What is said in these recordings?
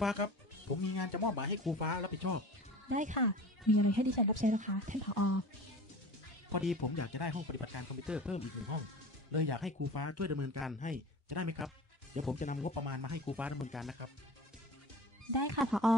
ฟ้าครับ ผมมีงานจะมอบหมายให้ครูฟ้ารับผิดชอบ ได้ค่ะ มีอะไรให้ดิฉันรับใช้นะคะท่านผอ พอดีผมอยากจะได้ห้องปฏิบัติการคอมพิวเตอร์เพิ่มอีกหนึ่งห้อง เลยอยากให้ครูฟ้าช่วยดำเนินการให้จะได้ไหมครับ เดี๋ยวผมจะนำงบประมาณมาให้ครูฟ้าดำเนินการนะครับ ได้ค่ะผอ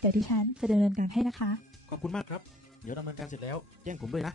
เดี๋ยวดิฉันจะดำเนินการให้นะคะ ขอบคุณมากครับ เดี๋ยวดำเนินการเสร็จแล้วแจ้งผมด้วยนะ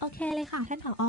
โอเคเลยค่ะท่านผอ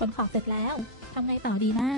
ขนของเสร็จแล้วทำไงต่อดีนะ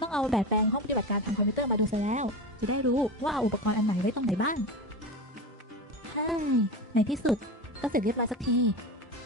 ต้องเอาแบบแปลงห้องปฏิบัติการทางคอมพิวเตอร์มาดูซะแล้ว จะได้รู้ว่าเอาอุปกรณ์อันไหนไว้ตรงไหนบ้างเฮ้ยในที่สุดก็เสร็จเรียบร้อยสักที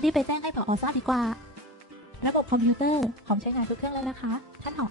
รีบไปแจ้งให้ผอทราบดีกว่า ระบบคอมพิวเตอร์พร้อมใช้งานทุกเครื่องแล้วนะคะ ท่านผอ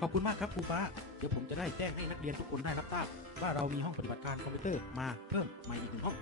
ขอบคุณมากครับครูฟ้า เดี๋ยวผมจะได้แจ้งให้นักเรียนทุกคนได้รับทราบว่าเรามีห้องปฏิบัติการคอมพิวเตอร์มาเพิ่มใหม่อีกหนึ่งห้อง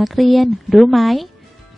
นักเรียน รู้ไหม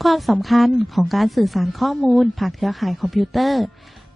ความสำคัญของการสื่อสารข้อมูลผ่านเครือข่ายคอมพิวเตอร์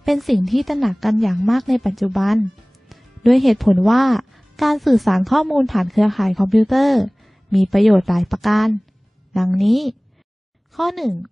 เป็นสิ่งที่ตระหนักกันอย่างมากในปัจจุบัน ด้วยเหตุผลว่า การสื่อสารข้อมูลผ่านเครือข่ายคอมพิวเตอร์ มีประโยชน์หลายประการ ดังนี้ ข้อ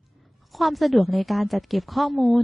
1. ความสะดวกในการจัดเก็บข้อมูล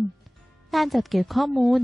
การจัดเก็บข้อมูล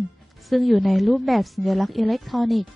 ซึ่งอยู่ในรูปแบบสัญลักษณ์อิเล็กทรอนิกส์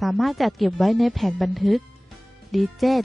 สามารถจัดเก็บไว้ในแผ่นบันทึกดิเจต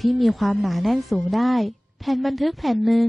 ที่มีความหนาแน่นสูงได้ แผ่นบันทึกแผ่นหนึ่ง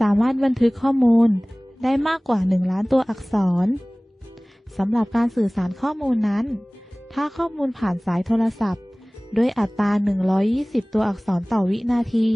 สามารถบันทึกข้อมูลได้มากกว่า 1 ล้านตัวอักษรสำหรับการสื่อสารข้อมูลนั้น ถ้าข้อมูลผ่านสายโทรศัพท์ ด้วยอัตรา 120 ตัวอักษรต่อวินาที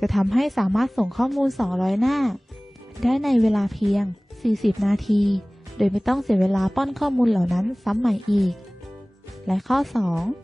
จะทำให้สามารถส่งข้อมูล 200 หน้า ได้ในเวลาเพียง 40 นาที โดยไม่ต้องเสียเวลาป้อนข้อมูลเหล่านั้นซ้ำใหม่อีก และข้อ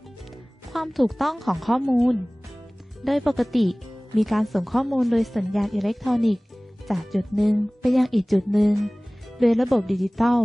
2 ความถูกต้องของข้อมูล โดยปกติมีการส่งข้อมูลโดยสัญญาณอิเล็กทรอนิกส์ จากจุดหนึ่งไปยังอีกจุดหนึ่ง โดยระบบดิจิตอล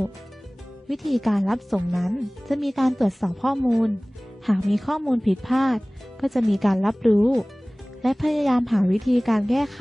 วิธีการรับส่งนั้นจะมีการตรวจสอบข้อมูล หากมีข้อมูลผิดพลาด ก็จะมีการรับรู้ และพยายามหาวิธีการแก้ไข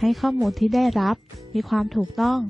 ให้ข้อมูลที่ได้รับ มีความถูกต้อง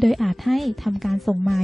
โดยอาจให้ทำการส่งใหม่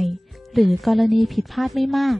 หรือกรณีผิดพลาดไม่มาก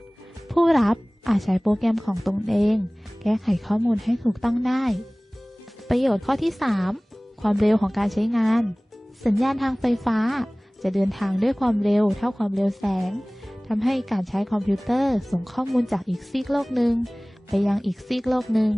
ผู้รับอาจใช้โปรแกรมของตนเอง แก้ไขข้อมูลให้ถูกต้องได้ ประโยชน์ข้อที่ 3 ความเร็วของการใช้งาน สัญญาณทางไฟฟ้า จะเดินทางด้วยความเร็วเท่าความเร็วแสงทำให้การใช้คอมพิวเตอร์ส่งข้อมูลจากอีกซีกโลกหนึ่งไปยังอีกซีกโลกหนึ่ง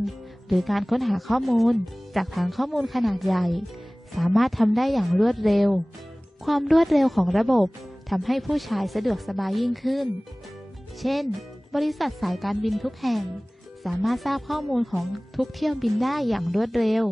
หรือการค้นหาข้อมูล จากฐานข้อมูลขนาดใหญ่ สามารถทำได้อย่างรวดเร็ว ความรวดเร็วของระบบทำให้ผู้ใช้สะดวกสบายยิ่งขึ้น เช่น บริษัทสายการบินทุกแห่ง สามารถทราบข้อมูลของทุกเที่ยวบินได้อย่างรวดเร็ว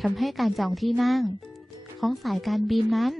ทำให้การจองที่นั่ง ของสายการบินนั้น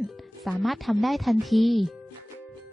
สามารถทำได้ทันที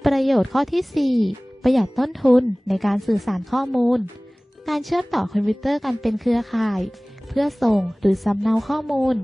ประโยชน์ข้อที่ 4 ประหยัดต้นทุนในการสื่อสารข้อมูล การเชื่อมต่อคอมพิวเตอร์กันเป็นเครือข่าย เพื่อส่งหรือสำเนาข้อมูล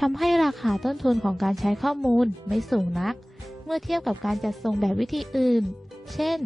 ทำให้ราคาต้นทุนของการใช้ข้อมูลไม่สูงนัก เมื่อเทียบกับการจัดส่งแบบวิธีอื่น เช่น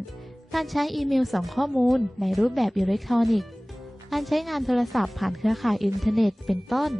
การใช้อีเมลส่งข้อมูลในรูปแบบอิเล็กทรอนิกส์ การใช้งานโทรศัพท์ผ่านเครือข่ายอินเทอร์เน็ตเป็นต้น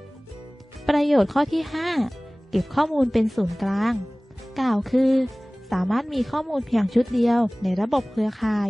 ประโยชน์ข้อที่ 5 เก็บข้อมูลเป็นศูนย์กลาง กล่าวคือ สามารถมีข้อมูลเพียงชุดเดียวในระบบเครือข่าย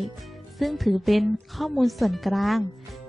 ซึ่งถือเป็นข้อมูลส่วนกลาง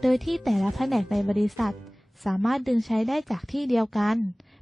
โดยที่แต่ละแผนกในบริษัท สามารถดึงใช้ได้จากที่เดียวกัน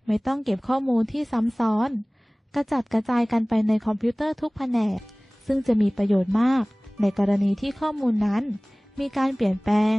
ไม่ต้องเก็บข้อมูลที่ซ้ำซ้อน กระจัดกระจายกันไปในคอมพิวเตอร์ทุกแผนก ซึ่งจะมีประโยชน์มาก ในกรณีที่ข้อมูลนั้น มีการเปลี่ยนแปลง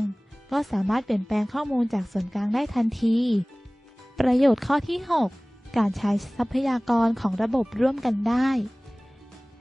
ก็สามารถเปลี่ยนแปลงข้อมูลจากส่วนกลางได้ทันที ประโยชน์ข้อที่ 6 การใช้ทรัพยากรของระบบร่วมกันได้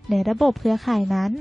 ในระบบเครือข่ายนั้น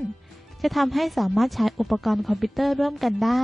จะทำให้สามารถใช้อุปกรณ์คอมพิวเตอร์ร่วมกันได้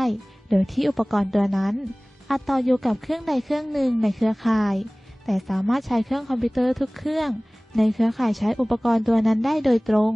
โดยที่อุปกรณ์ตัวนั้น อาจต่ออยู่กับเครื่องใดเครื่องหนึ่งในเครือข่าย แต่สามารถใช้เครื่องคอมพิวเตอร์ทุกเครื่อง ในเครือข่ายใช้อุปกรณ์ตัวนั้นได้โดยตรง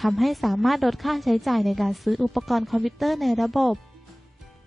ทำให้สามารถลดค่าใช้จ่ายในการซื้ออุปกรณ์คอมพิวเตอร์ในระบบ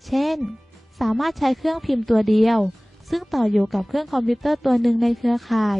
เช่น สามารถใช้เครื่องพิมพ์ตัวเดียว ซึ่งต่ออยู่กับเครื่องคอมพิวเตอร์ตัวหนึ่งในเครือข่าย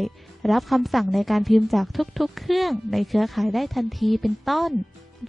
รับคำสั่งในการพิมพ์จากทุกๆ เครื่องในเครือข่ายได้ทันทีเป็นต้น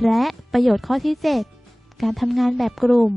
และประโยชน์ข้อที่ 7 การทำงานแบบกลุ่ม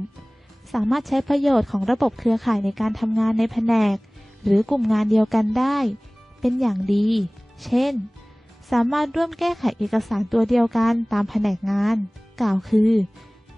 สามารถใช้ประโยชน์ของระบบเครือข่ายในการทำงานในแผนก หรือกลุ่มงานเดียวกันได้ เป็นอย่างดี เช่น สามารถร่วมแก้ไขเอกสารตัวเดียวกันตามแผนกงาน กล่าวคือ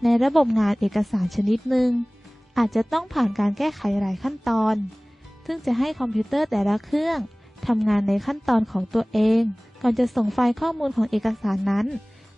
ในระบบงานเอกสารชนิดหนึ่งอาจจะต้องผ่านการแก้ไขหลายขั้นตอน ซึ่งจะให้คอมพิวเตอร์แต่ละเครื่องทำงานในขั้นตอนของตัวเอง ก่อนจะส่งไฟล์ข้อมูลของเอกสารนั้น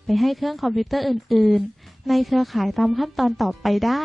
ไปให้เครื่องคอมพิวเตอร์อื่น ๆ ในเครือข่ายตามขั้นตอนต่อไปได้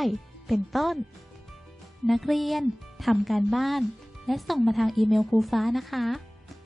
เป็นต้น นักเรียนทำการบ้าน และส่งมาทางอีเมลครูฟ้านะคะ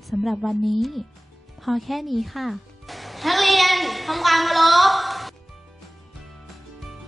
สำหรับวันนี้ พอแค่นี้ค่ะ นักเรียนทำการเคารพ